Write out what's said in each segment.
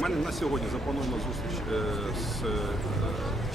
У мене на сьогодні запланована зустріч е, з е,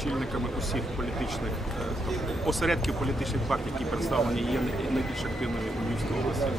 чільниками усіх політичних е, осередків політичних партій, які представлені є найбільш активними у Львівській області,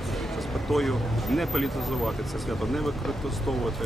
з метою не політизувати це свято, не використовувати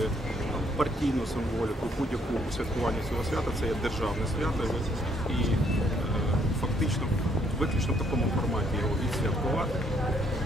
партійну символіку будь-яку у святкуванні цього свята. Це є державне свято і фактично виключно в такому форматі його відсвяткувати,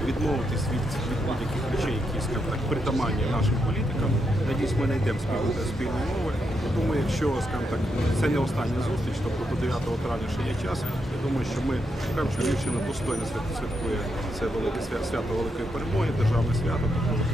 відмовитись від, будь-яких речей, які так притаманні нашим політикам. Надіюсь, ми знайдемо спільну спільної мови. Я думаю, якщо скажімо так, це не остання зустріч, тобто до 9 травня ще є час. Я думаю, що ми покажемо, що Львівщина достойно святкує це велике свя- свято великої перемоги, державне свято. Тобто,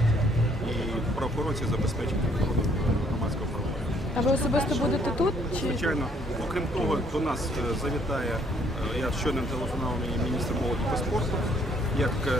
і правоохоронці забезпечать охорону громадського права. А ви особисто будете тут? Чи Звичайно, окрім того, до нас е, завітає, е, я щойно телефонував мені міністр молоді та спорту, як е,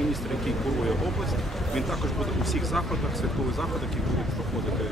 міністр, який курує область. Він також буде у всіх заходах, святкових заходах, які будуть проходити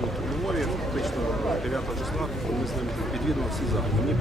тут у Львові. Фактично 9 числа ми з ним відвідуємо всі заходи.